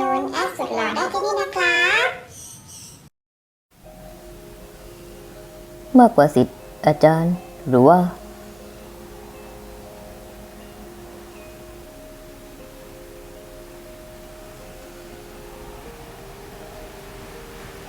นุนแอดสุดหล่อได้ที่นี่นะครับมากกว่าสิทธิ์อาจารย์หรือว่า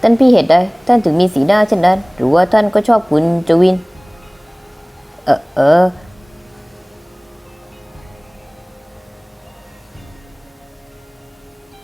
ท่านพี่เหตุใดท่านถึงมีสีหน้าเช่นนั้น หรือว่าท่านก็ชอบคุณจวิน เออเออ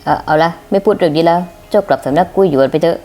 เอาเอาละไม่พูดเรื่องนี้แล้ว เจ้ากลับสำนักกุ้ยหยวนไปเถอะ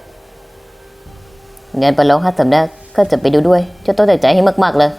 งานประลองฮัทสำนักก็จะไปดูด้วย เจ้าต้องตั้งใจให้มาก ๆ เลย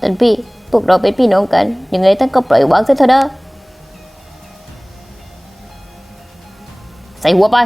ท่านพี่ พวกเราเป็นพี่น้องกัน ยังไงท่านก็ปล่อยวางซะเถอะนะใส่หัวไป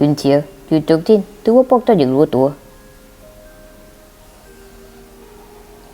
ยุนเชียวอยู่ตรงที่ถือว่าพวกเจ้าอย่างรู้ตัว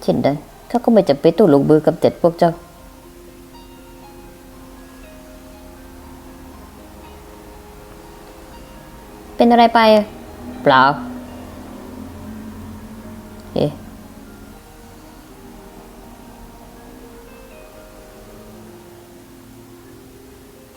เช่นนั้นเขาก็ไม่จำเป็นต้องลงมือกำจัดพวกเจ้า เป็นอะไรไป เปล่า เอ๊ะ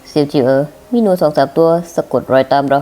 เซียวจิเออมีหนูสองสามตัวสะกดรอยตามเรา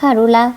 ข้ารู้แล้ว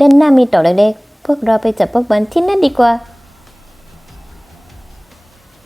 ด้านหน้ามีต่อเล็กๆ พวกเราไปจับพวกมันที่นั่นดีกว่า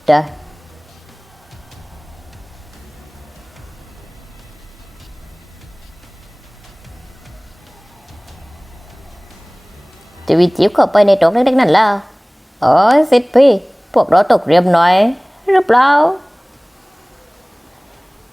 ได้จะวิจิวเข้าไปในตรงเล็กๆนั่นล่ะโอ้ยสิทธิ์พี่ พวกเราตกเรียมหน่อย หรือเปล่า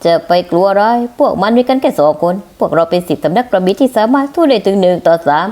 จะไปกลัวอะไรพวกมันมีกันแค่สองคน พวกเราเป็นสิทธิสำนักกระบี่ที่สามารถทู่ได้ถึงหนึ่งต่อสาม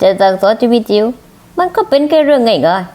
จะสั่งสอนชีวิตจิ๋วมันก็เป็นแค่เรื่องง่ายๆ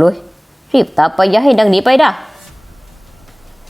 ลุยรีบตามไปอย่าให้นางหนีไปนะ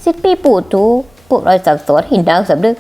สิทธิ์พี่ปู่ถูพวกเราสั่งสอนให้นางสำนึก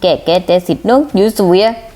แก่แก่แต่สิทธิ์น้องอยู่สวยโอ้ที่แท้ก็เวินยุ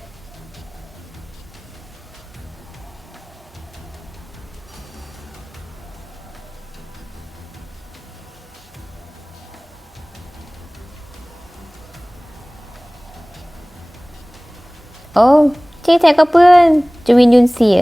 นเสีย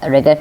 อะไรกัน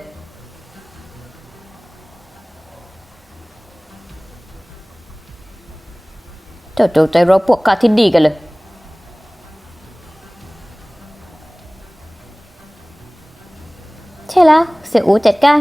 เจ้าจงใจรอพวกข้าที่ดีกันเลยใช่แล้ว เสียอูจัดการ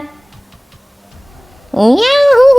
เงี้ย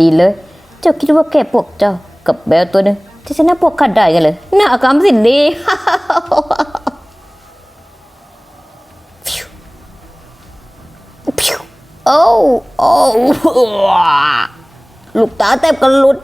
ดีเลย เจ้าคิดว่าแค่พวกเจ้ากับแมวตัวหนึงจะชนะพวกข้าได้กันเลยน่ากำสินดีโอ้โอ้ลูกตาแทบกันหลุด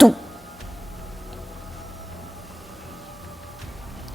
ทุก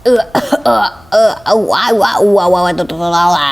เออเออเออเอาว้ายว้ายว้ายว้ายตัวตัวเราอะ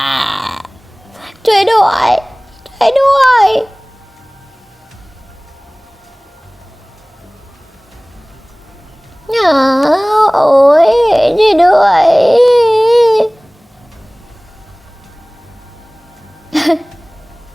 ช่วยด้วยช่วยด้วย ด้วย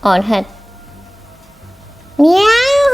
อ่อนหัดเมียว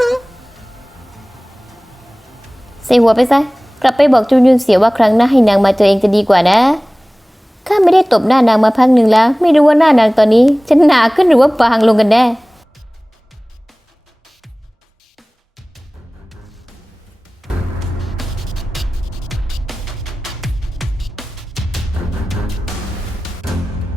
ใส่หัวไปซะ กลับไปบอกจุนยุนเสียว่าครั้งหน้าให้นางมาเจอเองจะดีกว่านะ ข้าไม่ได้ตบหน้านางมาพักหนึ่งแล้ว ไม่รู้ว่าหน้านางตอนนี้จะหนาขึ้นหรือว่าบางลงกันแน่